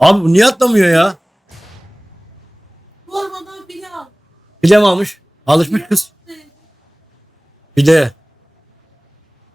Abi bu niye atlamıyor ya? Formadan pilav. Pide mi almış? Alışmış kız. Pide.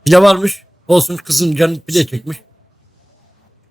Pide varmış. Olsun kızın canı pide çekmiş.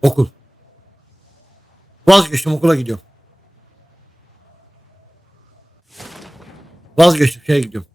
Okul. Vazgeçtim okula gidiyorum. Vazgeçtim şeye gidiyorum.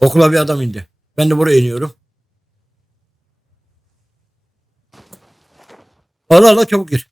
Okula bir adam indi. Ben de buraya iniyorum. Allah çabuk gir.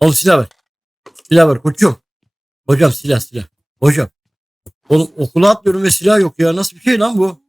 Oğlum silah ver. Silah ver koçum. Hocam silah silah. Hocam. Oğlum okula atlıyorum ve silah yok ya. Nasıl bir şey lan bu?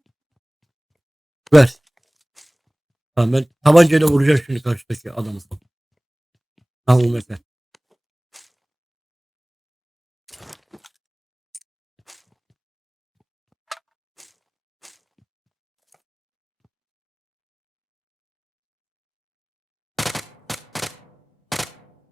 Ver. Tamam ben tabancayla vuracağım şimdi karşıdaki adamı. Tamam Mete.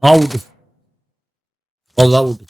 Ha vurdum. Vallahi vurdum.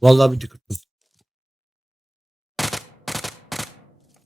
Vallahi bir tıkırttım.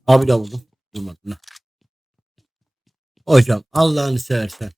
Abi de vurdum. Vurmadın ha. Hocam Allah'ını seversen.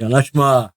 Yanaşma.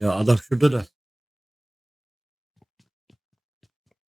Ya adam şurada da.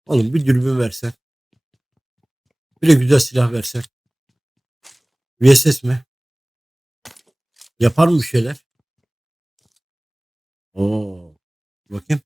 Oğlum bir dürbün versen. Bir de güzel silah versen. VSS mi? Yapar mı bir şeyler? Oo. Bakayım.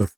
Dur.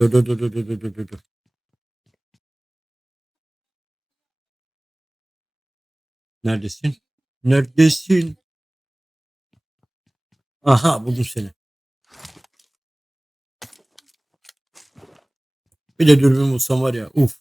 Dur dur dur dur dur dur dur dur. Neredesin? Neredesin? Aha buldum seni. Bir de dürbün bulsam var ya. Uf.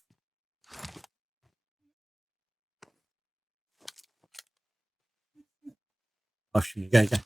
Bak şimdi gel gel.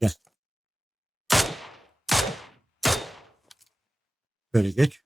Gel. Böyle geç.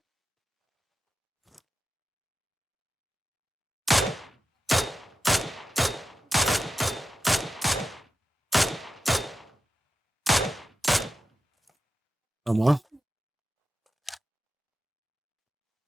Tamam.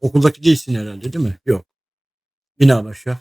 Okuldaki değilsin herhalde değil mi? Yok. Bina aşağı.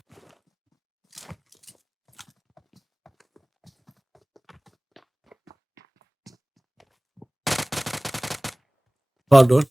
Pardon.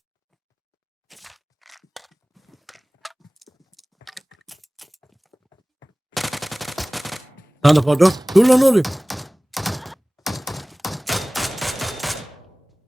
Sana pardon. Dur lan ne oluyor?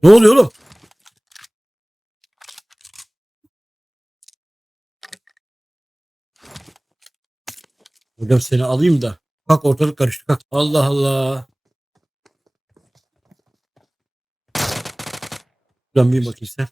Ne oluyor oğlum? Hocam seni alayım da. Kalk ortalık karıştı kalk. Allah Allah. Şuradan bir bakayım sen.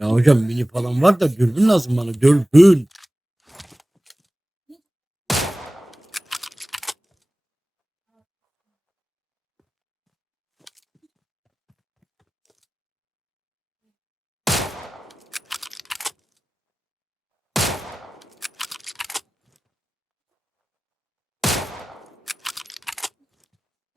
Ya hocam mini falan var da dürbün lazım bana. Dürbün.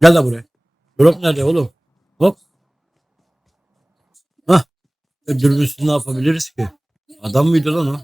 Gel de buraya. Drop nerede oğlum? Hop. Hah. E, dürbünsüz ne yapabiliriz ki? Adam mıydı lan o?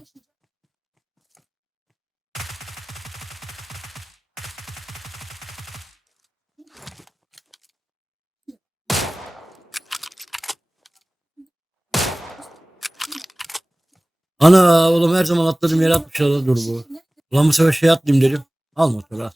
Ana oğlum her zaman atladığım yere atmışlar dur bu. Ulan bu sefer şey atlayayım dedim. Al motoru al.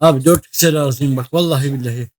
Abi 4 kişi razıyım bak vallahi billahi.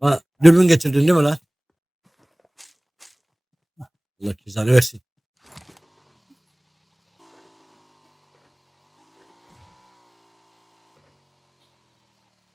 Ha, dürbün getirdin değil mi lan? Allah cezanı versin.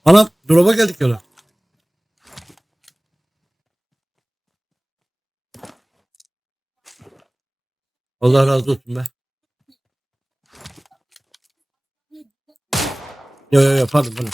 Anam drop'a geldik yola. Allah razı olsun be. Yo yo yo pardon pardon.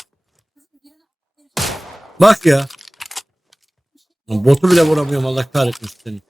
Bak ya. Botu bile vuramıyorum Allah kahretmiş seni.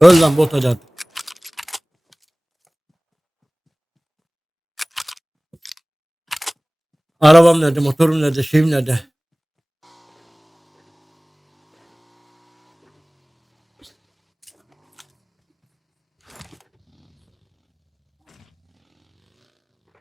Öl lan bot hadi artık. Arabam nerede, motorum nerede, şeyim nerede?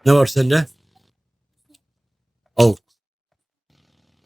Ne var sende? Avuk.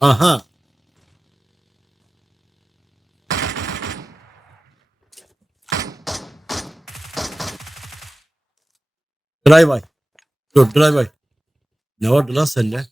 Aha. Drive-by. Dur drive-by. Ne vardı lan sende?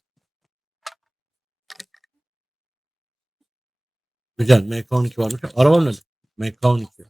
Güzel. MK12 varmış. Arabam nerede? MK12.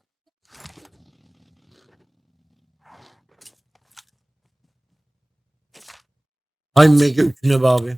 Ay MG3'üne be abi.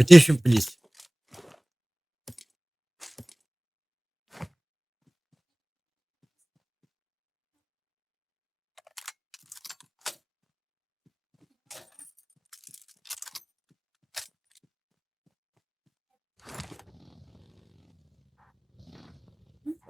Attention please.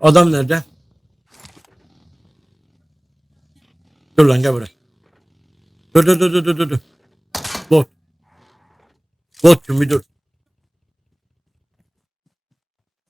Adam nerede? Dur lan gel buraya. Dur dur dur dur dur dur. Bot. Botçum bir dur.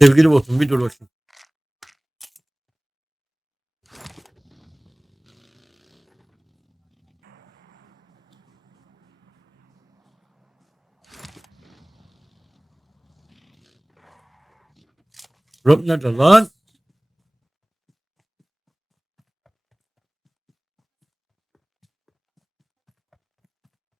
Sevgili botum bir dur bakayım. Rob nerede lan?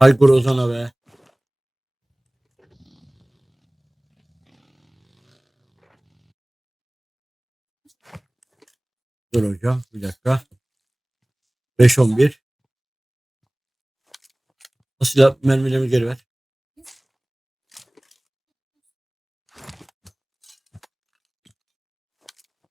Hay Grozan'a be. Dur hocam bir dakika. 5-11. Silah mermilerimi geri ver.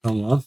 Tamam.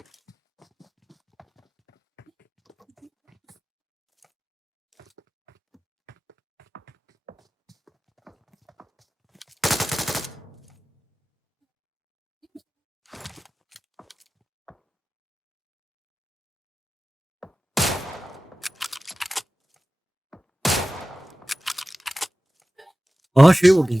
Aha şey vurdum.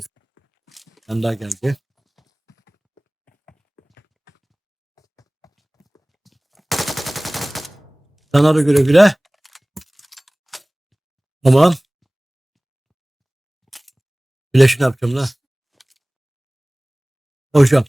Ben daha geldi. Sana da güle güle. Tamam. Flash ne yapacağım lan? Hocam.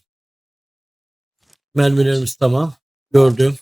Mermilerimiz tamam. Gördüm.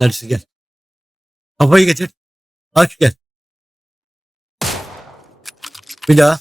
Neresi gel. Kafayı getir. Aç gel. Bir daha.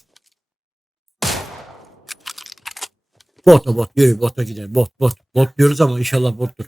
Bot o bot. Yürü bota gider. Bot bot. Bot diyoruz ama inşallah bottur.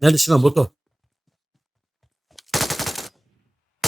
Neredesin lan boto?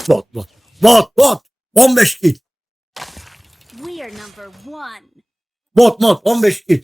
Bot bot. Bot bot. 15 kill. Bot bot 15 kill.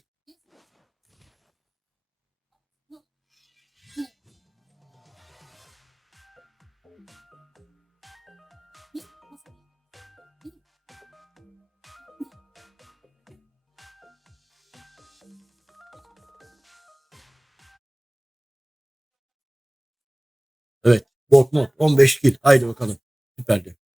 Mod 15 kill. Haydi bakalım. Süperdi.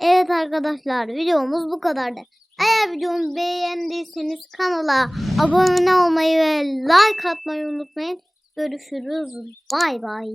Evet arkadaşlar videomuz bu kadardı. Eğer videomu beğendiyseniz kanala abone olmayı ve like atmayı unutmayın. Görüşürüz. Bay bay.